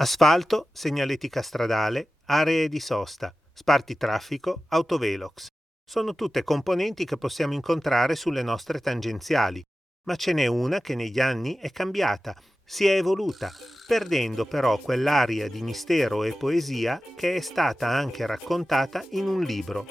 Asfalto, segnaletica stradale, aree di sosta, spartitraffico, autovelox. Sono tutte componenti che possiamo incontrare sulle nostre tangenziali, ma ce n'è una che negli anni è cambiata, si è evoluta, perdendo però quell'aria di mistero e poesia che è stata anche raccontata in un libro,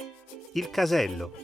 Il casello.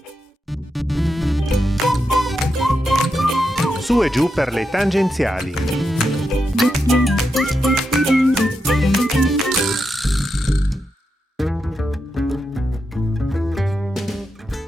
Su e giù per le tangenziali.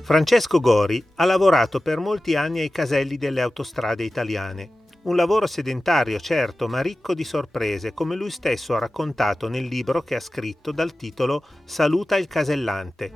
Francesco Gori ha lavorato per molti anni ai caselli delle autostrade italiane. Un lavoro sedentario, certo, ma ricco di sorprese, come lui stesso ha raccontato nel libro che ha scritto dal titolo Saluta il casellante.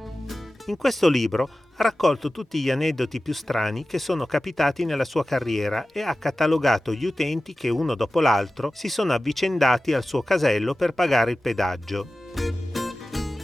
In questo libro ha raccolto tutti gli aneddoti più strani che sono capitati nella sua carriera e ha catalogato gli utenti che uno dopo l'altro si sono avvicendati al suo casello per pagare il pedaggio.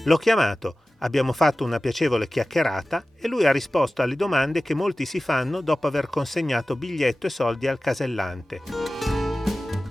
L'ho chiamato, abbiamo fatto una piacevole chiacchierata e lui ha risposto alle domande che molti si fanno dopo aver consegnato biglietto e soldi al casellante.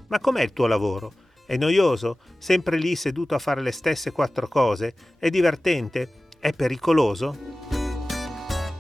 Ma com'è il tuo lavoro? È noioso? Sempre lì seduto a fare le stesse quattro cose? È divertente? È pericoloso?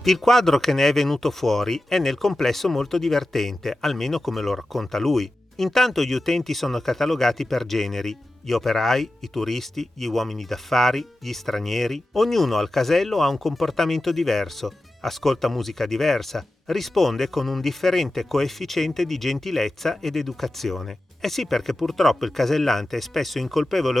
Il quadro che ne è venuto fuori è nel complesso molto divertente, almeno come lo racconta lui. Intanto gli utenti sono catalogati per generi, gli operai, i turisti, gli uomini d'affari, gli stranieri. Ognuno al casello ha un comportamento diverso, ascolta musica diversa, risponde con un differente coefficiente di gentilezza ed educazione. Eh sì, perché purtroppo il casellante è spesso incolpevole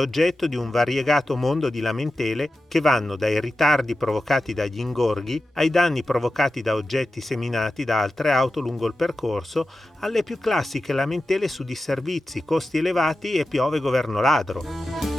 oggetto di un variegato mondo di lamentele che vanno dai ritardi provocati dagli ingorghi ai danni provocati da oggetti seminati da altre auto lungo il percorso, alle più classiche lamentele su disservizi, costi elevati e piove governo ladro.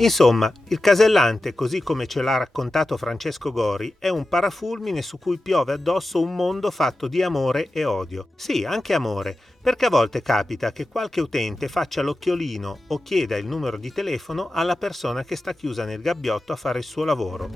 Insomma, il casellante, così come ce l'ha raccontato Francesco Gori, è un parafulmine su cui piove addosso un mondo fatto di amore e odio. Sì, anche amore, perché a volte capita che qualche utente faccia l'occhiolino o chieda il numero di telefono alla persona che sta chiusa nel gabbiotto a fare il suo lavoro.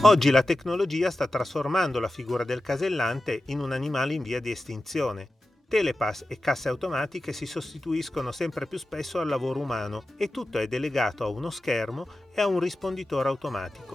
Oggi la tecnologia sta trasformando la figura del casellante in un animale in via di estinzione. Telepass e casse automatiche si sostituiscono sempre più spesso al lavoro umano e tutto è delegato a uno schermo e a un risponditore automatico.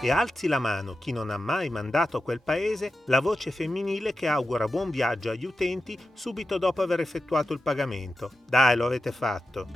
E alzi la mano chi non ha mai mandato a quel paese la voce femminile che augura buon viaggio agli utenti subito dopo aver effettuato il pagamento. Dai, lo avete fatto.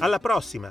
Alla prossima!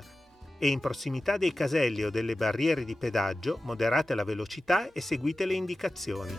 E in prossimità dei caselli o delle barriere di pedaggio moderate la velocità e seguite le indicazioni.